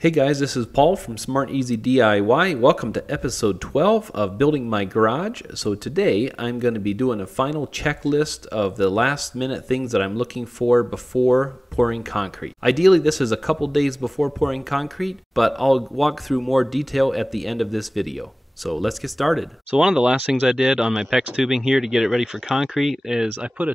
Hey guys, this is Paul from Smart Easy DIY. Welcome to episode 12 of Building My Garage. So today I'm going to be doing a final checklist of the last minute things that I'm looking for before pouring concrete. Ideally this is a couple days before pouring concrete, but I'll walk through more detail at the end of this video. So let's get started. So one of the last things I did on my PEX tubing here to get it ready for concrete is I put a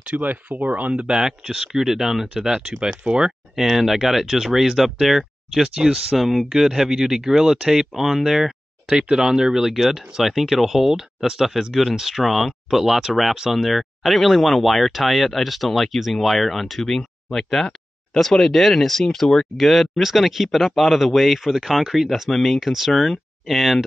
2x4 on the back, just screwed it down into that 2x4, and I got it just raised up there just used some good heavy duty Gorilla tape on there. Taped it on there really good, so I think it'll hold. That stuff is good and strong. Put lots of wraps on there. I didn't really want to wire tie it. I just don't like using wire on tubing like that. That's what I did, and it seems to work good. I'm just going to keep it up out of the way for the concrete. That's my main concern. And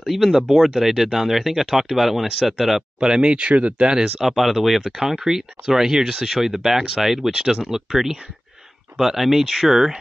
even the board that I did down there, I think I talked about it when I set that up, but I made sure that that is up out of the way of the concrete. So right here, just to show you the backside, which doesn't look pretty, but I made sure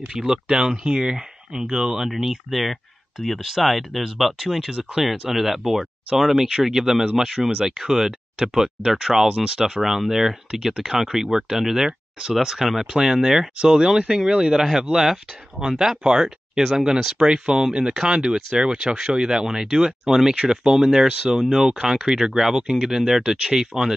if you look down here and go underneath there to the other side, there's about two inches of clearance under that board. So I wanted to make sure to give them as much room as I could to put their trowels and stuff around there to get the concrete worked under there. So that's kind of my plan there. So the only thing really that I have left on that part is I'm going to spray foam in the conduits there, which I'll show you that when I do it. I want to make sure to foam in there so no concrete or gravel can get in there to chafe on the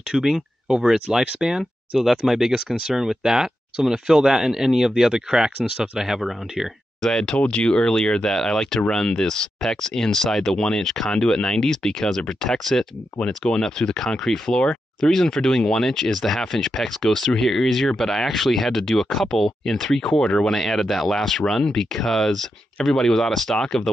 tubing over its lifespan. So that's my biggest concern with that. So I'm going to fill that in any of the other cracks and stuff that I have around here. I had told you earlier that I like to run this PEX inside the one inch conduit 90s because it protects it when it's going up through the concrete floor. The reason for doing one inch is the half inch PEX goes through here easier, but I actually had to do a couple in three quarter when I added that last run because everybody was out of stock of the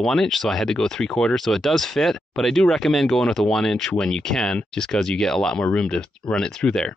one inch, so I had to go three quarter. So it does fit, but I do recommend going with a one inch when you can, just because you get a lot more room to run it through there.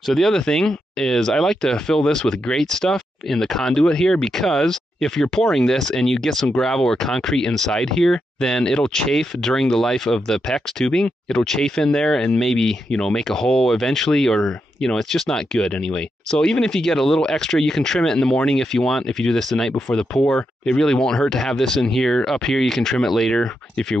So the other thing is I like to fill this with great stuff in the conduit here because if you're pouring this and you get some gravel or concrete inside here, then it'll chafe during the life of the PEX tubing. It'll chafe in there and maybe, you know, make a hole eventually or, you know, it's just not good anyway. So even if you get a little extra, you can trim it in the morning if you want, if you do this the night before the pour. It really won't hurt to have this in here. Up here, you can trim it later if you're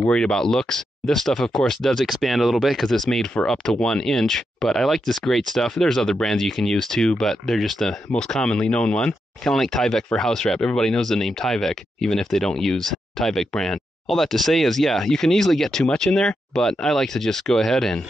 worried about looks. This stuff, of course, does expand a little bit because it's made for up to one inch, but I like this great stuff. There's other brands you can use too, but they're just the most commonly known one. Kind of like Tyvek for house wrap. Everybody knows the name Tyvek, even if they don't use Tyvek brand. All that to say is, yeah, you can easily get too much in there, but I like to just go ahead and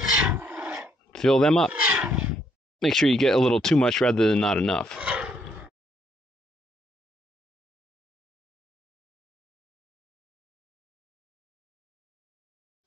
fill them up. Make sure you get a little too much rather than not enough.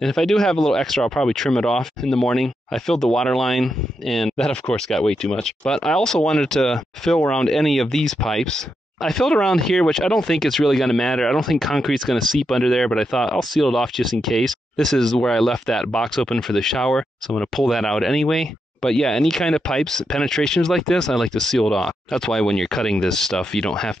And if I do have a little extra, I'll probably trim it off in the morning. I filled the water line, and that, of course, got way too much. But I also wanted to fill around any of these pipes. I filled around here, which I don't think it's really going to matter. I don't think concrete's going to seep under there, but I thought I'll seal it off just in case. This is where I left that box open for the shower, so I'm going to pull that out anyway. But yeah, any kind of pipes, penetrations like this, I like to seal it off. That's why when you're cutting this stuff, you don't have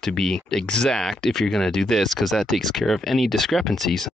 to be exact if you're going to do this, because that takes care of any discrepancies.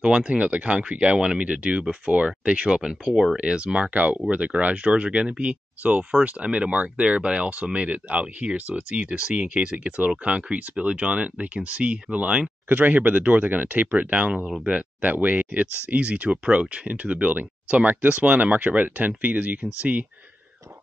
The one thing that the concrete guy wanted me to do before they show up and pour is mark out where the garage doors are going to be. So first I made a mark there, but I also made it out here so it's easy to see in case it gets a little concrete spillage on it. They can see the line. Because right here by the door, they're going to taper it down a little bit. That way it's easy to approach into the building. So I marked this one. I marked it right at 10 feet as you can see.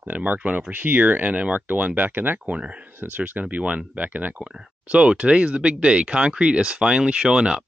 Then I marked one over here and I marked the one back in that corner since there's going to be one back in that corner. So today is the big day. Concrete is finally showing up.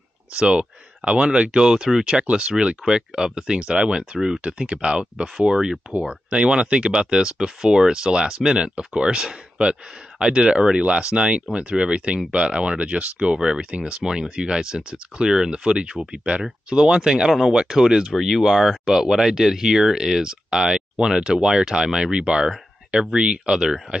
So I wanted to go through checklists really quick of the things that I went through to think about before you pour. Now, you want to think about this before it's the last minute, of course, but I did it already last night, went through everything, but I wanted to just go over everything this morning with you guys since it's clear and the footage will be better. So, the one thing, I don't know what code is where you are, but what I did here is I wanted to wire tie my rebar every other. I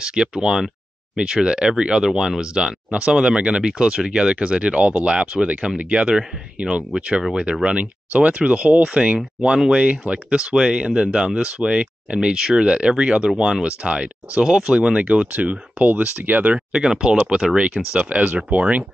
skipped one made sure that every other one was done. Now, some of them are going to be closer together because I did all the laps where they come together, you know, whichever way they're running. So I went through the whole thing one way, like this way, and then down this way, and made sure that every other one was tied. So hopefully, when they go to pull this together, they're going to pull it up with a rake and stuff as they're pouring,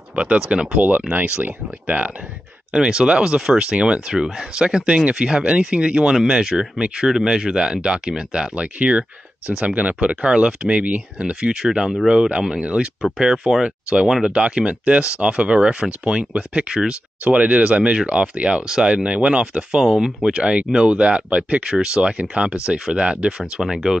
but that's going to pull up nicely like that. Anyway, so that was the first thing I went through. Second thing, if you have anything that you want to measure, make sure to measure that and document that. Like here, since I'm going to put a car lift maybe in the future down the road, I'm going to at least prepare for it. So I wanted to document this off of a reference point with pictures. So what I did is I measured off the outside and I went off the foam, which I know that by pictures, so I can compensate for that difference when I go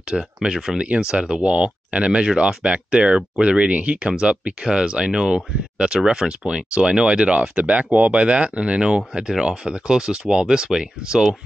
to measure from the inside of the wall. and I measured off back there where the radiant heat comes up because I know that's a reference point. So I know I did off the back wall by that, and I know I did it off of the closest wall this way. So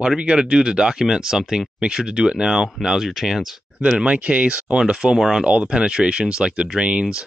whatever you got to do to document something, make sure to do it now. Now's your chance. Then in my case, I wanted to foam around all the penetrations like the drains,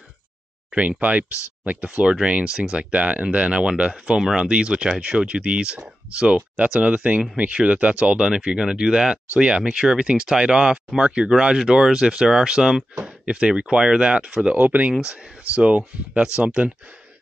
drain pipes, like the floor drains, things like that. And then I wanted to foam around these, which I had showed you these. So that's another thing. Make sure that that's all done if you're going to do that. So yeah, make sure everything's tied off. Mark your garage doors if there are some, if they require that for the openings. So that's something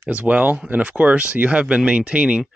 as well. And of course, you have been maintaining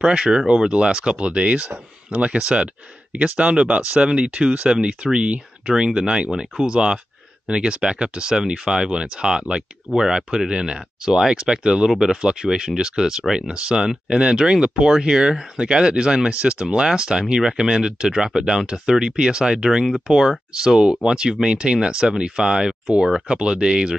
pressure over the last couple of days. And like I said, it gets down to about 72, 73 during the night when it cools off. Then it gets back up to 75 when it's hot, like where I put it in at. So I expected a little bit of fluctuation just because it's right in the sun. And then during the pour here, the guy that designed my system last time, he recommended to drop it down to 30 psi during the pour. So once you've maintained that 75 for a couple of days or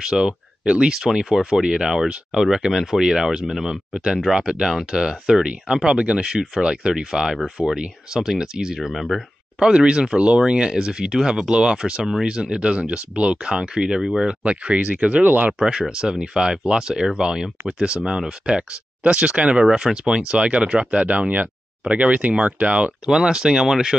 so, at least 24 48 hours i would recommend 48 hours minimum but then drop it down to 30 i'm probably going to shoot for like 35 or 40 something that's easy to remember Probably the reason for lowering it is if you do have a blowout for some reason, it doesn't just blow concrete everywhere like crazy because there's a lot of pressure at 75, lots of air volume with this amount of PEX. That's just kind of a reference point, so I got to drop that down yet. But I got everything marked out. The one last thing I want to show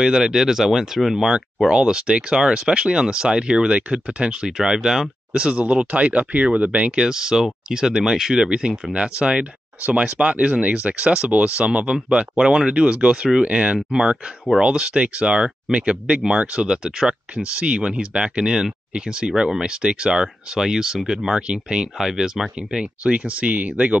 you that I did is I went through and marked where all the stakes are, especially on the side here where they could potentially drive down. This is a little tight up here where the bank is, so he said they might shoot everything from that side. So my spot isn't as accessible as some of them, but what I wanted to do is go through and mark where all the stakes are, make a big mark so that the truck can see when he's backing in you can see right where my stakes are. So I use some good marking paint, high vis marking paint. So you can see they go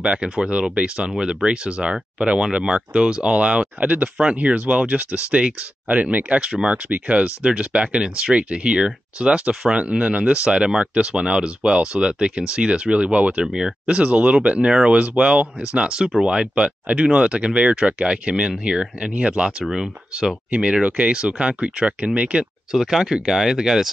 back and forth a little based on where the braces are, but I wanted to mark those all out. I did the front here as well, just the stakes. I didn't make extra marks because they're just backing in straight to here. So that's the front. And then on this side, I marked this one out as well so that they can see this really well with their mirror. This is a little bit narrow as well. It's not super wide, but I do know that the conveyor truck guy came in here and he had lots of room. So he made it okay. So concrete truck can make it. So the concrete guy, the guy that's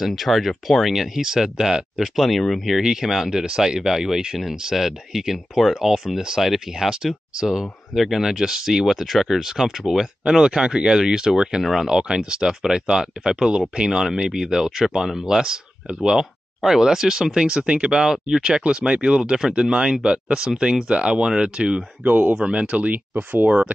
in charge of pouring it, he said that there's plenty of room here. He came out and did a site evaluation and said he can pour it all from this side if he has to. So they're going to just see what the trucker's comfortable with. I know the concrete guys are used to working around all kinds of stuff, but I thought if I put a little paint on it, maybe they'll trip on them less as well. All right, well, that's just some things to think about. Your checklist might be a little different than mine, but that's some things that I wanted to go over mentally before the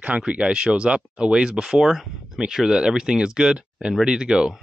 concrete guy shows up a ways before. Make sure that everything is good and ready to go.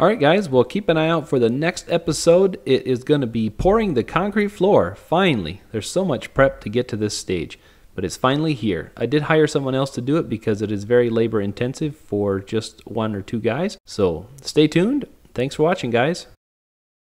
All right, guys, well, keep an eye out for the next episode. It is going to be pouring the concrete floor. Finally, there's so much prep to get to this stage, but it's finally here. I did hire someone else to do it because it is very labor intensive for just one or two guys. So stay tuned. Thanks for watching, guys.